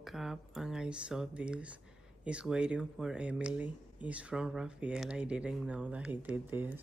woke up and I saw this. It's waiting for Emily. It's from Rafael. I didn't know that he did this.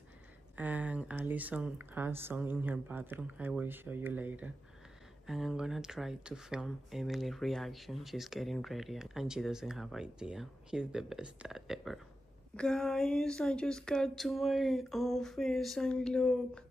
And Allison has some in her bathroom. I will show you later. And I'm gonna try to film Emily's reaction. She's getting ready and she doesn't have idea. He's the best dad ever. Guys, I just got to my office and look,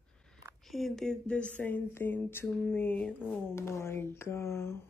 he did the same thing to me. Oh my god.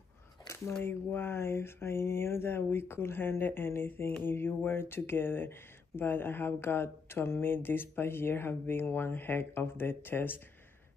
My wife, I knew that we could handle anything if you were together, but I have got to admit this past year have been one heck of the test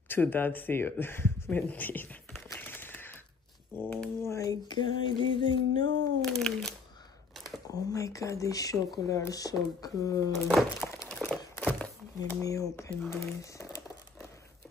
to that theory. Mentira. Oh my god, I didn't know. Oh my god, these chocolate are so good. Let me open this.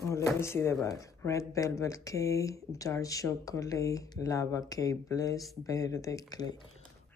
Oh, let me see the back. Red velvet cake, dark chocolate, lava cake, bliss, verde clay.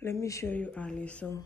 Let me show you Allison.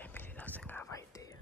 Emily doesn't have idea.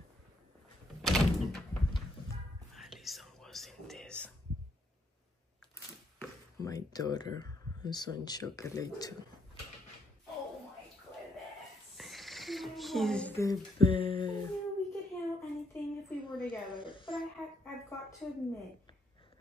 Allison was in this. My daughter and some chocolate too. Oh my goodness. He's the best. Knew we could handle anything if we were together. But I ha- I've got to admit,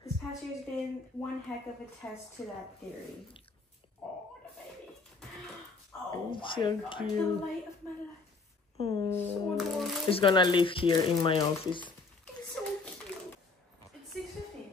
this past year's been one heck of a test to that theory. Oh, the baby. Oh my So god, the cute. light of my life. Oh, adorable. he's gonna live here in my office. He's so cute. It's 6.50.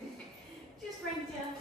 Just right down.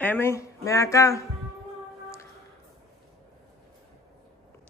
Emmy, ven acá.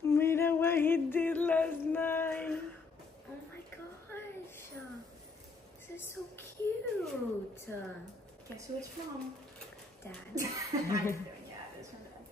Mira what he did last night. Oh my gosh. This is so cute. Guess who it's from? Dad. yeah, it is from Dad.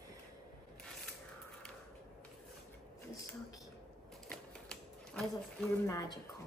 This is so cute. I was you're magical.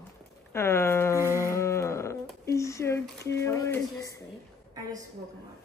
Uh, he's so Where is cute. he asleep? I just woke him up.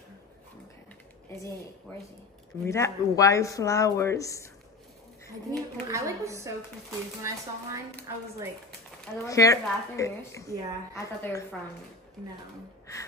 Okay. Is he, where is he? Mira, white flowers. I didn't I like was so confused when I saw mine. I was like, Are the Here- bathroom eh, yeah, I thought they were from. no.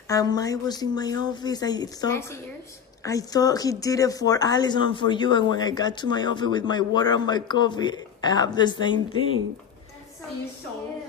And mine was in my office. I Can I thought see yours? I thought he did it for Allison and for you. And when I got to my office with my water and my coffee, I have the same thing. That's so He's so cute.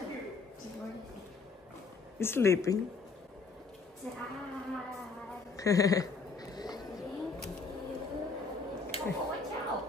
cute. He's sleeping. Dad. Oh, watch out.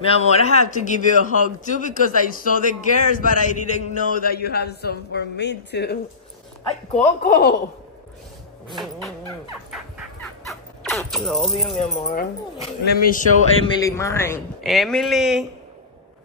Mi amor, I have to give you a hug too because I saw the girls, but I didn't know that you have some for me too. Ay, Coco! Love you, mi amor. Let me show Emily mine. Emily,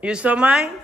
you saw mine?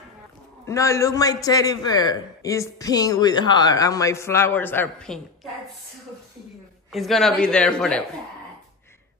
No, look, my teddy bear is pink with heart, and my flowers are pink. That's so cute. It's gonna be there forever.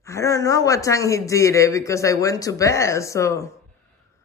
I don't know what time he did it because I went to bed, so.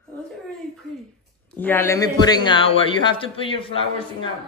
Those are really pretty. Yeah, let me put in hour. You have to put your flowers in hour.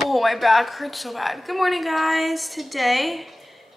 Oh, my back hurts so bad. Good morning, guys. Today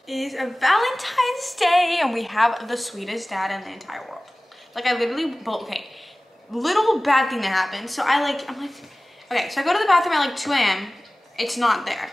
is a Valentine's Day, and we have the sweetest dad in the entire world. Like, I literally, well, okay, little bad thing that happened. So I like, I'm like, okay, so I go to the bathroom at like 2 a.m. It's not there.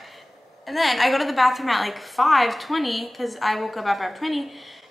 And then I go to the bathroom at like 5:20 because I woke up at 5:20,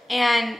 and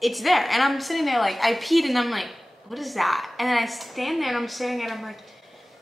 it's there. And I'm sitting there like I peed, and I'm like, what is that? And then I stand there and I'm staring at. it, I'm like,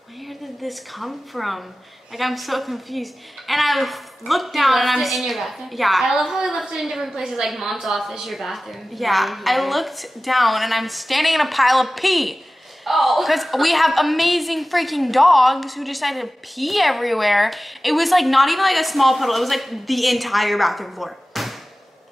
where did this come from? Like I'm so confused. And I look down and I'm in your bathroom? Yeah. I love how we left it in different places, like mom's office, your bathroom. yeah. I looked down and I'm standing in a pile of pee. Oh. Because we have amazing freaking dogs who decided to pee everywhere. It was like not even like a small puddle, it was like the entire bathroom floor.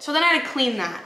So then I had to clean that.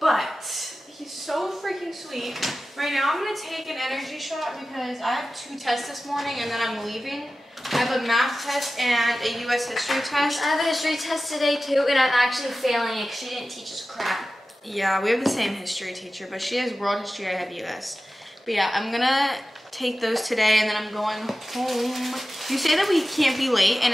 But he's so freaking sweet. Right now I'm gonna take an energy shot because I have two tests this morning and then I'm leaving. I have a math test and a US history test. I have a history test today too, and I'm actually failing it because she didn't teach us crap. Yeah, we have the same history teacher, but she has world history, I have US. But yeah, I'm gonna take those today and then I'm going home. You say that we can't be late and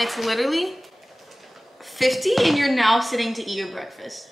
it's literally 50 and you're now sitting to eat your breakfast.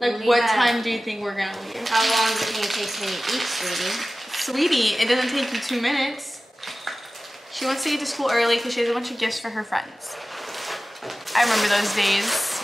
Like what at- time do you think we're gonna leave? How long do you think it takes me to eat, sweetie? Sweetie, it doesn't take you two minutes. She wants to get to school early because she has a bunch of gifts for her friends. I remember those days.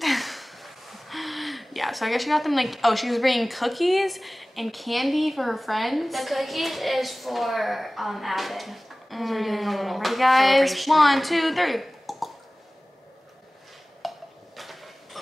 yeah, so I guess she got them like, oh, she was bringing cookies and candy for her friends. The cookies is for um Avid. 'cause We're doing a little Ready, guys? One, two, three.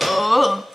Oh.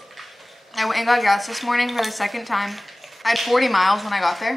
I got gas this morning for the second time. I had 40 miles when I got there.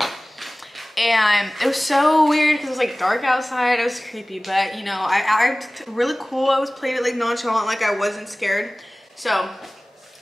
And it was so weird because it was like dark outside. It was creepy, but you know, I acted really cool. I was playing it like nonchalant, like I wasn't scared. So,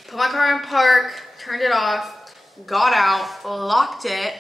put my car in park, turned it off, got out, locked it,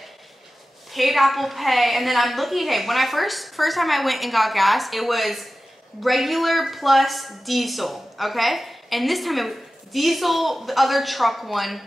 paid Apple Pay, and then I'm looking. Okay, when I first first time I went and got gas, it was regular plus diesel. Okay, and this time it was diesel, the other truck one,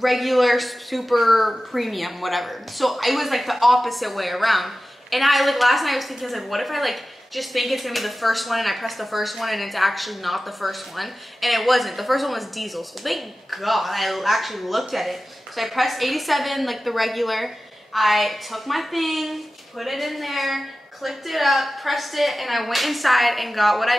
regular, super premium, whatever. So I was like the opposite way around. And I like last night I was thinking, I was like, what if I like just think it's gonna be the first one and I press the first one and it's actually not the first one? And it wasn't. The first one was diesel. So thank God I actually looked at it. So I pressed 87, like the regular. I took my thing, put it in there, clicked it up, pressed it, and I went inside and got what I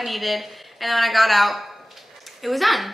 needed. And then when I got out, it was done.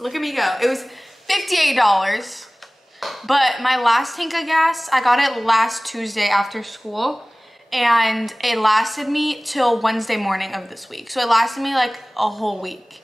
Look at me go. It was $58. But my last tank of gas, I got it last Tuesday after school. And it lasted me till Wednesday morning of this week. So it lasted me like a whole week.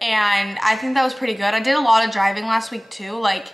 And I think that was pretty good. I did a lot of driving last week too. Like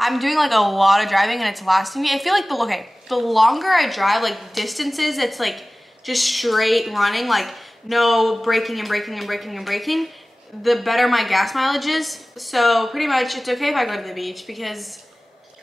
I'm doing like a lot of driving and it's lasting me. I feel like the okay, the longer I drive, like distances, it's like just straight running, like no braking and braking and braking and braking, the better my gas mileage is. So pretty much it's okay if I go to the beach because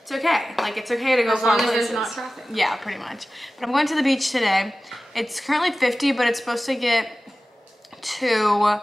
it's okay. Like it's okay to go As far long as there's not traffic. Yeah, pretty much. But I'm going to the beach today. It's currently 50, but it's supposed to get to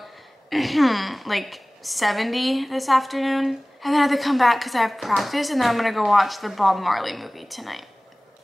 like 70 this afternoon. And then I have to come back because I have practice, and then I'm gonna go watch the Bob Marley movie tonight.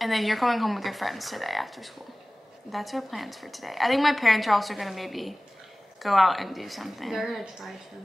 And then you're going home with your friends today after school. That's our plans for today. I think my parents are also gonna maybe go out and do something. They're gonna try to.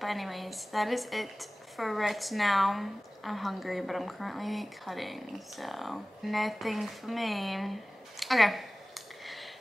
But anyways, that is it for right now. I'm hungry, but I'm currently cutting, so nothing for me. Okay,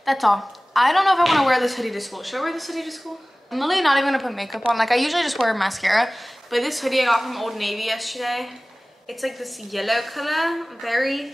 that's all. I don't know if I want to wear this hoodie to school. Should I wear this hoodie to school? I'm literally not even gonna put makeup on. Like I usually just wear mascara, but this hoodie I got from Old Navy yesterday. It's like this yellow color, very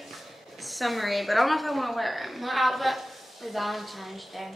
summery, but I don't know if I want to wear it. My outfit for Valentine's Day.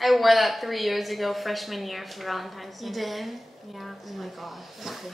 I wore that three years ago, freshman year for Valentine's Day. You did? Yeah. Oh my god.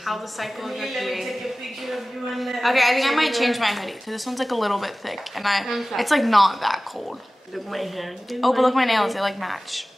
How the cycle of repeating. Take a picture of you and Okay, I think I might change my hoodie because this one's like a little bit thick and I it's like not that cold. Look my hair. Oh, but look my nails, they like match.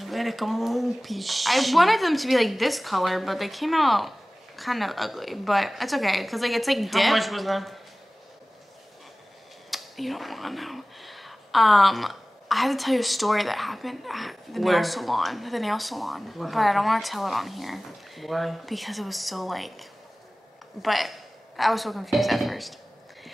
A ver, es como un piche. I wanted them to be like this color, but they came out kind of ugly, but it's okay because like it's like How much was that? You don't want to know. Um, I have to tell you a story that happened at the Where? nail salon, the nail salon, What but I don't want to tell it on here Why? because it was so like. But I was so confused at first.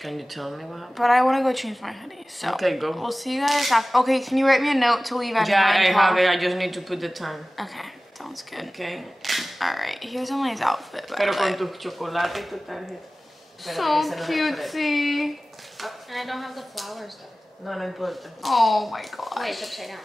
Can you tell me what happened? But I want to go change my hoodie. So Okay, go. We'll see you guys after. Okay, can you write me a note to leave at Yeah, 9, I have it. I just need to put the time. Okay, sounds good. Okay. All right, here's Emily's outfit. By Pero the con way. tu chocolate y tu tarjeta. So ese no es el frente. cutesy. And I don't have the flowers though. No, no importa. Oh my god. Wait, it's upside down.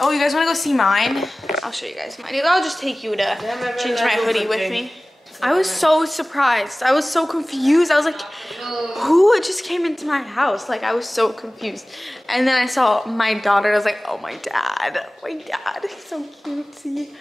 Oh, you guys want to go see mine? I'll show you guys mine. I'll just take you to Déjame change my hoodie luz, with me. I was so surprised. I was so confused. I was like, who just came into my house? Like, I was so confused. And then I saw my daughter. and I was like, oh, my dad. My dad. He's so cutesy.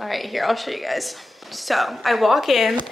All right, here, I'll show you guys. So I walk in.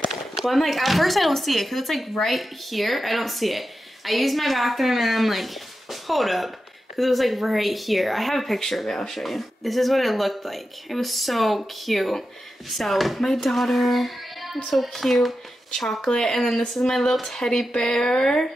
Well, I'm like, at first I don't see it because it's like right here. I don't see it. I use my bathroom and I'm like, hold up. Because it was like right here. I have a picture of it. I'll show you. This is what it looked like. It was so cute. So my daughter, I'm so cute. Chocolate. And then this is my little teddy bear.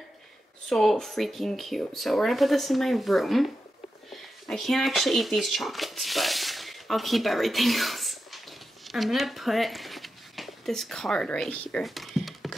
So freaking cute. So we're to put this in my room. I can't actually eat these chocolates, but I'll keep everything else. I'm gonna put this card right here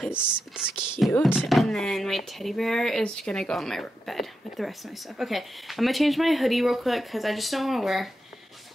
because it's cute. And then my teddy bear is gonna go on my bed with the rest of my stuff. Okay, I'm gonna change my hoodie real quick because I just don't wanna wear,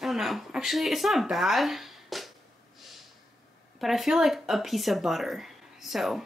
I don't know. Actually, it's not bad, but I feel like a piece of butter. So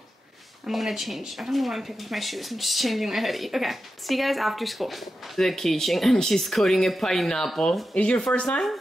I'm gonna change. I don't know why I'm picking up my shoes. I'm just changing my hoodie. Okay. See you guys after school. The kitchen and she's cutting a pineapple. Is your first time?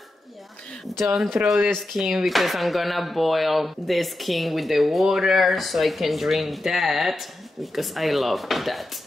Yeah. Don't throw the skin because I'm gonna boil the skin with the water so I can drink that because I love that.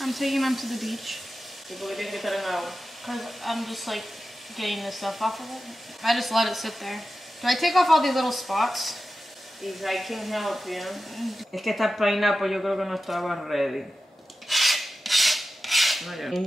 I'm taking them to the beach. Because I'm just like getting this stuff off of it. I just let it sit there. Do I take off all these little spots? If I can help you. Es que esta pineapple yo creo que no estaba ready.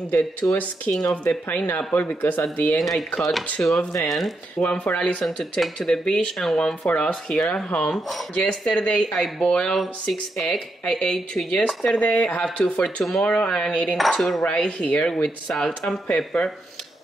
The two skin of the pineapple because at the end I cut two of them. One for Allison to take to the beach and one for us here at home. Yesterday I boiled six egg I ate two yesterday. I have two for tomorrow and I'm eating two right here with salt and pepper.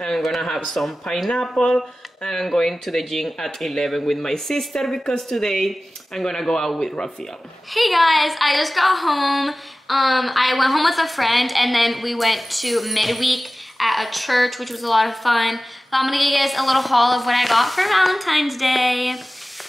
I'm gonna have some pineapple and I'm going to the gym at 11 with my sister because today I'm gonna go out with Rafael. Hey guys, I just got home. Um, I went home with a friend and then we went to midweek at a church, which was a lot of fun. So I'm gonna give you guys a little haul of what I got for Valentine's Day.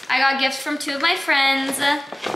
I got gifts from two of my friends.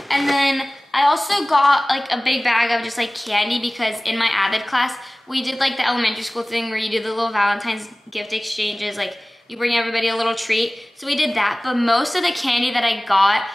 And then I also got like a big bag of just like candy because in my Avid class, we did like the elementary school thing where you do the little Valentine's gift exchanges, like you bring everybody a little treat. So we did that, but most of the candy that I got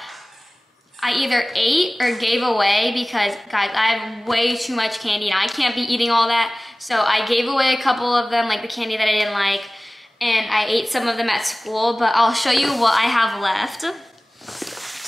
I either ate or gave away because, guys, I have way too much candy and I can't be eating all that. So I gave away a couple of them, like the candy that I didn't like, and I ate some of them at school, but I'll show you what I have left.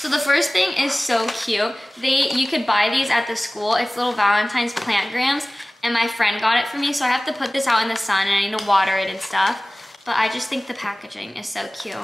So the first thing is so cute. They You could buy these at the school. It's little Valentine's plant grams and my friend got it for me, so I have to put this out in the sun and I need to water it and stuff. But I just think the packaging is so cute.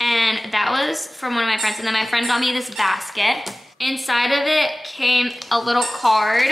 And that was from one of my friends. And then my friend got me this basket. Inside of it came a little card,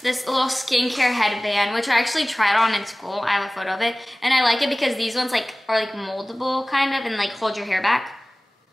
this little skincare headband, which I actually tried on in school. I have a photo of it. And I like it because these ones like are like moldable kind of and like hold your hair back.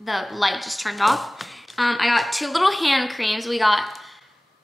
The light just turned off. Um, I got two little hand creams. We got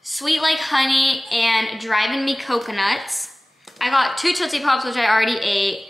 Sweet Like Honey and Driving Me Coconuts. I got two Tootsie Pops, which I already ate.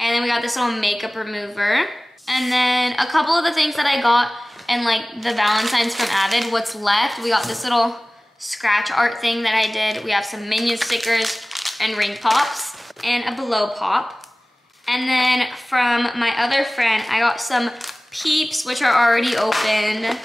And then we got this little makeup remover. And then a couple of the things that I got and like the Valentine's from Avid, what's left, we got this little scratch art thing that I did. We have some Minion stickers and ring pops and a blow pop. And then from my other friend, I got some peeps, which are already open.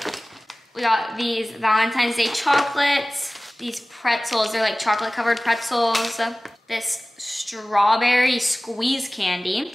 We got these Valentine's Day chocolates, these pretzels, they're like chocolate covered pretzels, this strawberry squeeze candy,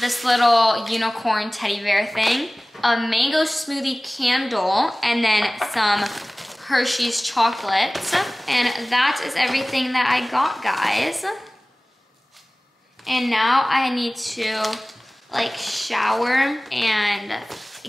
this little unicorn teddy bear thing, a mango smoothie candle, and then some Hershey's chocolates. And that is everything that I got, guys. And now I need to like shower and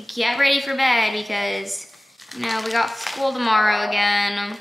get ready for bed because you know, we got school tomorrow again.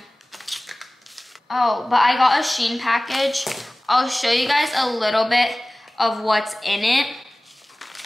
Oh, but I got a Shein package. I'll show you guys a little bit of what's in it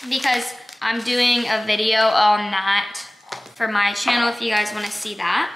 because I'm doing a video on that for my channel if you guys want to see that.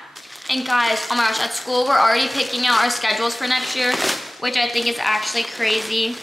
And guys, oh my gosh, at school we're already picking out our schedules for next year, which I think is actually crazy.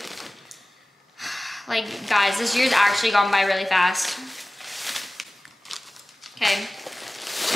Like, guys, this year's actually gone by really fast. Okay,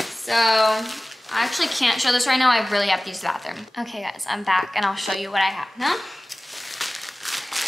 so I actually can't show this right now. I really have to use the bathroom. Okay, guys, I'm back and I'll show you what I have now.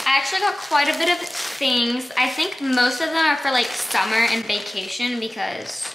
I actually got quite a bit of things. I think most of them are for like summer and vacation because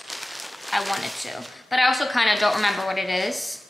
I wanted to. But I also kind of don't remember what it is.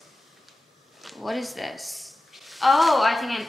What is this? Oh, I think I'm...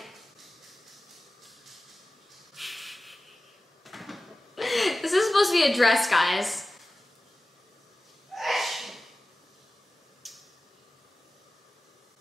this is supposed to be a dress, guys.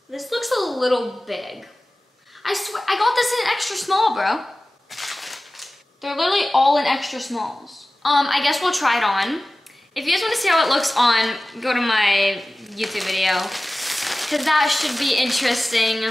This looks a little big. I swear, I got this in extra small, bro. They're literally all in extra smalls. Um, I guess we'll try it on. If you guys want to see how it looks on, go to my YouTube video. Because that should be interesting.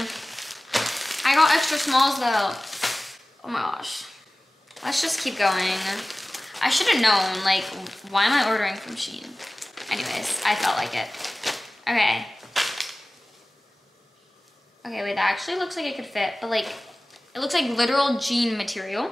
I got extra smalls though. Oh my gosh. Let's just keep going. I should have known, like, why am I ordering from Shein? Anyways, I felt like it. Okay. Okay, wait, that actually looks like it could fit, but like, it looks like literal jean material.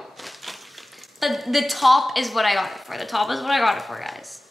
But the top is what I got it for. The top is what I got it for, guys.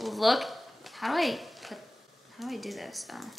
Look, how do I put, how do I do this? Oh.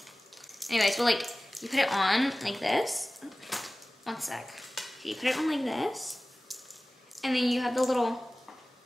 Anyways, well like, you put it on like this. One sec. Okay, you put it on like this. And then you have the little,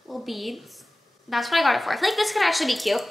little beads. That's what I got it for. I feel like this could actually be cute.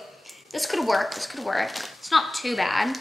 This could work, this could work. It's not too bad.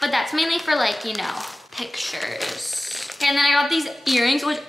But that's mainly for like, you know, pictures. And then I got these earrings, which,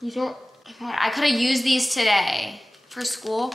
these are, I could have used these today for school.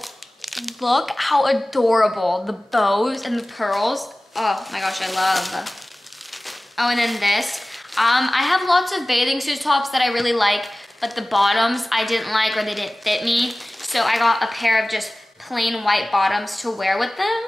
Look how adorable the bows and the pearls. Oh my gosh, I love. Oh, and then this. Um, I have lots of bathing suit tops that I really like, but the bottoms I didn't like or they didn't fit me. So I got a pair of just plain white bottoms to wear with them,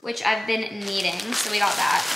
which I've been needing. So we got that.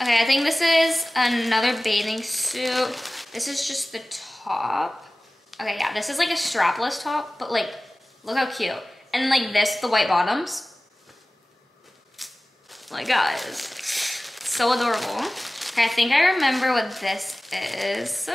Okay, I think this is another bathing suit. This is just the top. Okay, yeah, this is like a strapless top, but like, look how cute. And like this, the white bottoms. Like guys, so adorable. Okay, I think I remember what this is.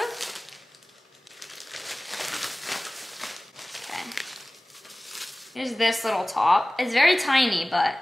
Okay. Here's this little top. It's very tiny, but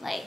like,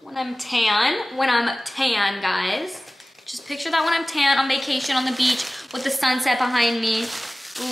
when I'm tan, when I'm tan, guys. Just picture that when I'm tan on vacation on the beach with the sunset behind me.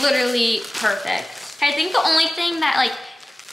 Literally perfect. I think the only thing that like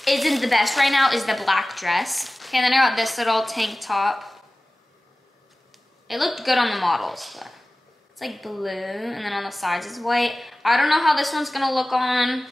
isn't the best right now is the black dress. Okay, and then I got this little tank top. It looked good on the models, but it's like blue, and then on the sides is white. I don't know how this one's gonna look on.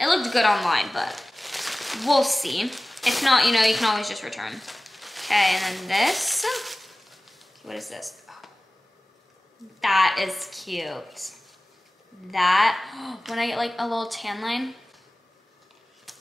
It looked good online, but we'll see. If not, you know, you can always just return. Okay, and then this. What is this? That is cute. That, when I get like a little tan line,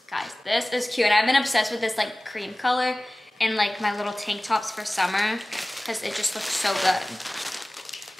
guys, this is cute. And I've been obsessed with this like cream color in like my little tank tops for summer because it just looks so good.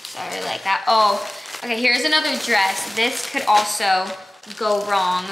So I really like that. Oh, okay, here's another dress. This could also go wrong.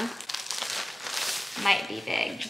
Might be big.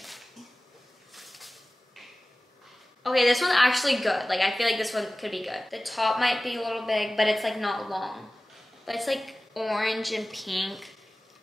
Okay, this one's actually good. Like, I feel like this one could be good. The top might be a little big, but it's like not long. But it's like orange and pink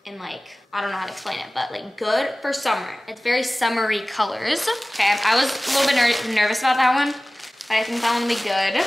and like, I don't know how to explain it, but like good for summer. It's very summery colors. Okay, I was a little bit ner nervous about that one, but I think that one will be good.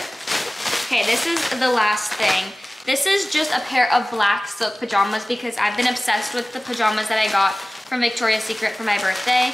Okay, this is the last thing. This is just a pair of black silk pajamas because I've been obsessed with the pajamas that I got from Victoria's Secret for my birthday.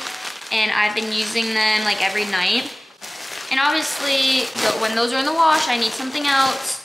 And I've been using them like every night. And obviously, when those are in the wash, I need something else.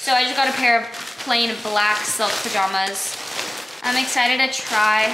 So I just got a pair of plain black silk pajamas. I'm excited to try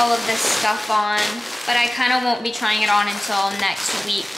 all of this stuff on, but I kind of won't be trying it on until next week.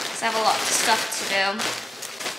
Because I have a lot of stuff to do.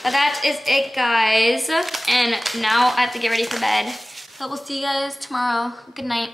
But that is it, guys. And now I have to get ready for bed. So we'll see you guys tomorrow. Good night.